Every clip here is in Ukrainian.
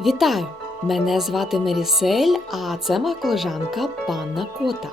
Вітаю! Мене звати Мерісель, а це моя колежанка панна Кота.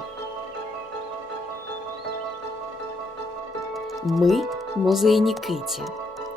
Ми музейні киті.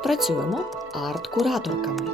Працюємо арт-кураторками.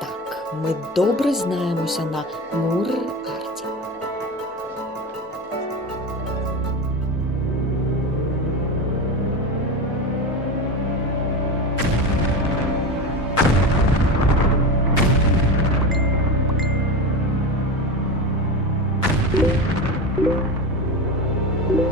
Так, ми добре знаємося на мур-арті.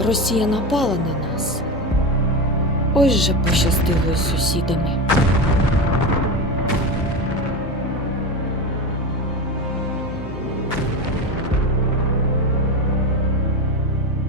Росія напала на нас. Ось же пощастило з сусідами.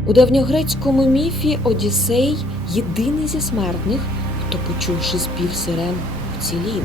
У давньогрецькому міфі Одіссей єдиний зі смертних, хто, почувши спів сирен, вцілів.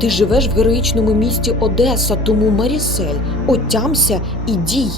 Ти живеш в героїчному місті Одеса, тому Марісель, отямся і дій.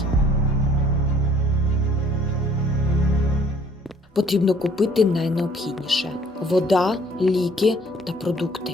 Потрібно купити найнеобхідніше: вода, ліки та продукти.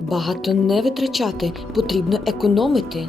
Багато не витрачати, потрібно економити.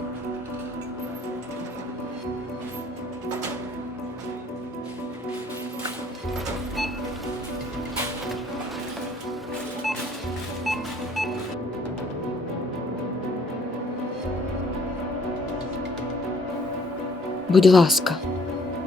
Будь ласка,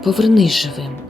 повернись живим.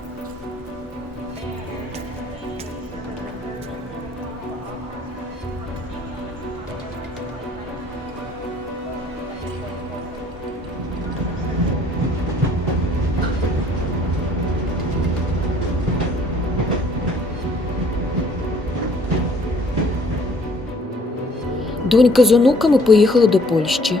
Донька з онуками поїхали до Польщі.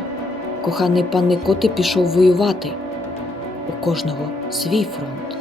Коханий пан Коти пішов воювати. У кожного свій фронт.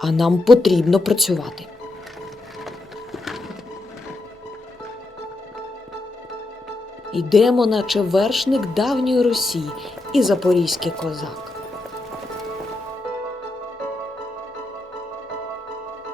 А нам потрібно працювати. Ідемо, наче вершник давньої Росії і запорізький козак.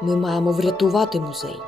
Ми маємо врятувати музей.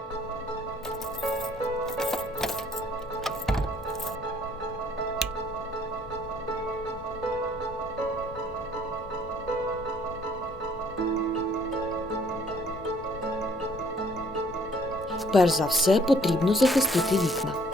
Перш за все потрібно захистити вікна.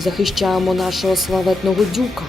Захищаємо нашого славетного дюка.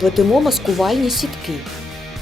Плетемо маскувальні сітки.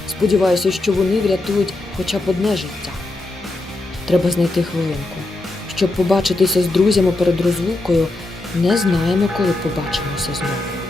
Сподіваюся, що вони врятують хоча б одне життя. Треба знайти хвилинку. Щоб побачитися з друзями перед розлукою, не знаємо, коли побачимося знову.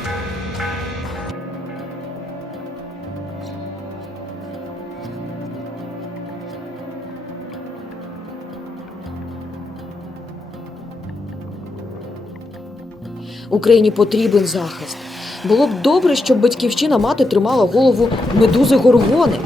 Україні потрібен захист. Було б добре, щоб батьківщина мати тримала голову медузи горгони.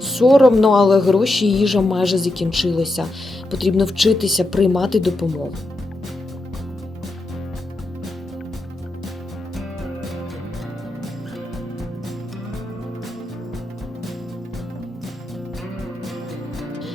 Соромно, але гроші і їжа майже закінчилися. Потрібно вчитися приймати допомогу.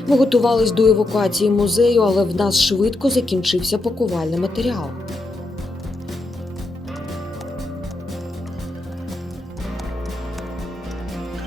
Ми готувались до евакуації музею, але в нас швидко закінчився пакувальний матеріал.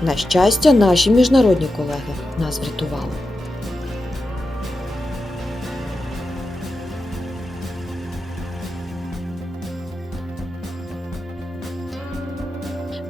На щастя, наші міжнародні колеги нас врятували.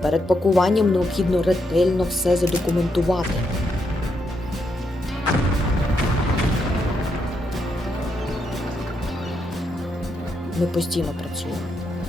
Перед пакуванням необхідно ретельно все задокументувати. ми постійно працюємо.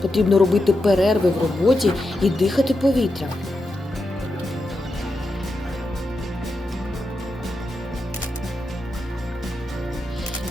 Потрібно робити перерви в роботі і дихати повітрям.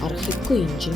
Архів Коінджі.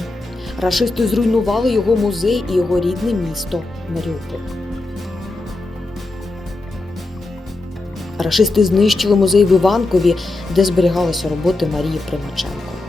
Рашисти зруйнували його музей і його рідне місто Маріуполь. Рашисти знищили музей в Іванкові, де зберігалися роботи Марії Примаченко.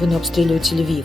Вони обстрілюють Львів.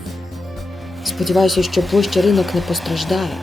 Сподіваюся, що площа ринок не постраждає.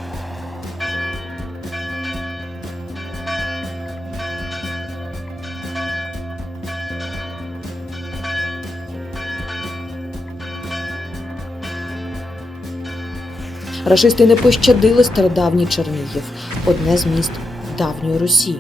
Рашисти не пощадили стародавній Чернігів, одне з міст давньої Русі.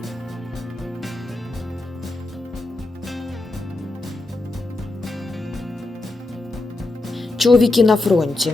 Чоловіки на фронті.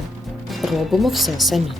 Робимо все самі.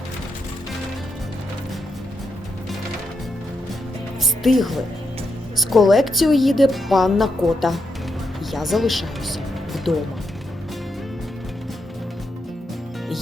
Встигли. З колекцією їде панна кота. Я залишаюся вдома.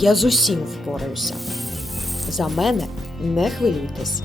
Я з усім впораюся. За мене не хвилюйтесь.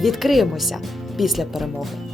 Відкриємося після перемоги.